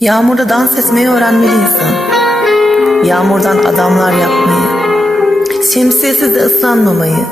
Yağmurda dans etmeyi öğrenmeli insan. Yağmurdan adamlar yapmayı. Şemsiyesiz de ıslanmamayı.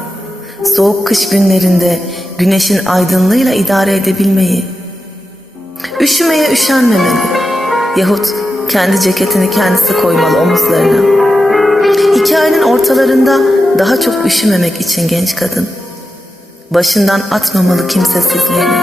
Soğuk kış günlerinde güneşin aydınlığıyla idare edebilmeyi. Üşümeye üşenmemeli. Yahut kendi ceketini kendisi koymalı omuzlarına. Hikayenin ortalarında daha çok üşümemek için genç kadın. Başından atmamalı kimsesizliğini.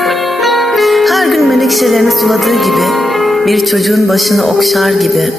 Her gün menekşelerini suladığı gibi, bir çocuğun başını okşar gibi,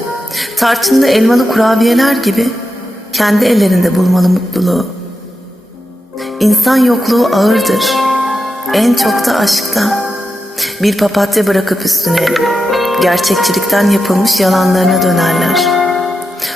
tarçınlı elmalı kurabiyeler gibi kendi ellerinde bulmalı mutluluğu. İnsan yokluğu ağırdır. En çok da aşkta. Bir papatya bırakıp üstüne gerçekçilikten yapılmış yalanlarına dönerler.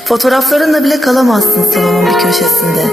Fotoğraflarınla bile kalamazsın salonun bir köşesinde.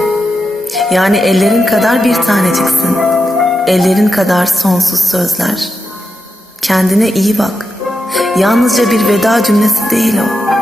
Yani ellerin kadar bir taneciksin. Ellerin kadar sonsuz sözler. Kendine iyi bak. Yalnızca bir veda cümlesi değil o.